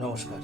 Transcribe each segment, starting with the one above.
নমস্কার।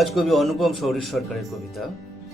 আজ কবি অনুপম সৌরীশ সরকারের কবিতা,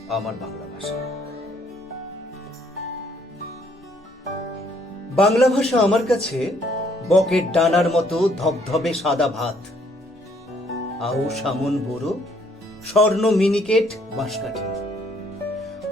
আমার বাংলা ভাষা। বাংলা ভাষা আমার কাছে বকের ডানার মতো ধবধবে সাদা ভাত। আউ সামন বড়ো, স্বর্ণ মিনিকেট বাঁশকাঠি।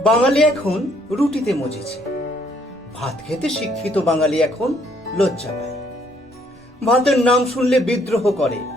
বাঙালি এখন রুটিতে মজেছে। ভাত খেতে শিক্ষিত বাঙালি এখন লজ্জা পায়। ভাতের নাম শুনলে বিদ্রোহ করে।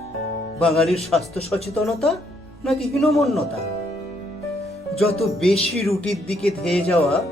বাঙালির স্বাস্থ্য সচেতনতা নাকি হীনমন্যতা? যত বেশি রুটির দিকে ধেয়ে যাওয়া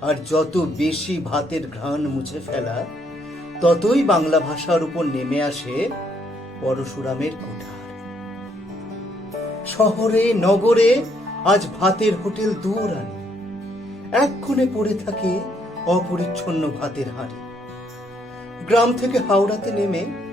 আর যত বেশি ভাতের ঘ্রাণ মুছে ফেলা, ততই বাংলা ভাষার উপর নেমে আসে পরশুরামের কোঠার। শহরে, নগরে আজ ভাতের হোটেল দূর আনি। এক কোণে পড়ে থাকে অপরিচ্ছন্ন ভাতের হাঁড়ি। গ্রাম থেকে হাওড়াতে নেমে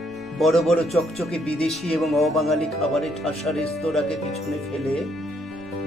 বড় বড় চকচকে বিদেশি এবং অবাঙালি খাবারে ঠাসা রেস্তোরাঁকে পিছনে ফেলে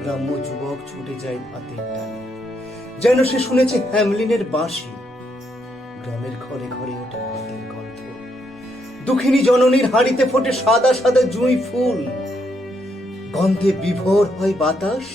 গ্রাম্য যুবক ছুটে যায় ভাতের টানে। যেন সে শুনেছে হ্যামলিনের বাঁশি। গ্রামের ঘরে ঘরে ওঠে ভাতের গন্ধ। দুঃখিনী জননীর হাড়িতে ফোটে সাদা সাদা জুঁই ফুল। গন্ধে বিভোর হয় বাতাস,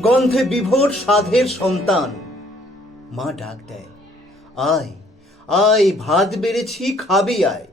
গন্ধে বিভোর সাধের সন্তান। মা ডাক দেয়, আয় আয়, ভাত বেড়েছি, খাবি আয়।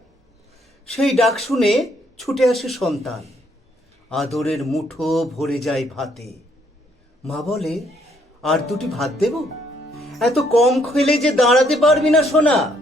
সেই ডাক শুনে ছুটে আসে সন্তান। আদরের মুঠো ভরে যায় ভাতে। মা বলে, আর দুটি ভাত দেব? এত কম খেলে যে দাঁড়াতে পারবি না, সোনা।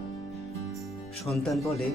সন্তান বলে,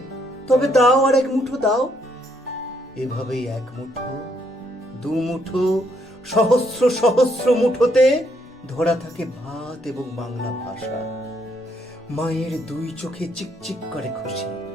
তবে দাও আর এক মুঠো, দাও। এভাবেই এক মুঠো, দু মুঠো, সহস্র সহস্র মুঠোতে ধরা থাকে ভাত এবং বাংলা ভাষা। মায়ের দুই চোখে চিকচিক করে খুশি।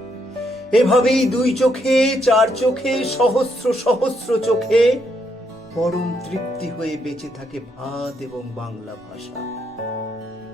এভাবেই দুই চোখে, চার চোখে, সহস্র সহস্র চোখে পরম তৃপ্তি হয়ে বেঁচে থাকে ভাত এবং বাংলা ভাষা।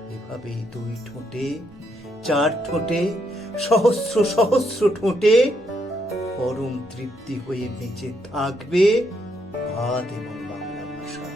এভাবেই দুই ঠোঁটে, চার ঠোঁটে, সহস্র সহস্র ঠোঁটে পরম তৃপ্তি হয়ে বেঁচে থাকবে ভাত এবং বাংলা ভাষা।